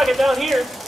like it down here.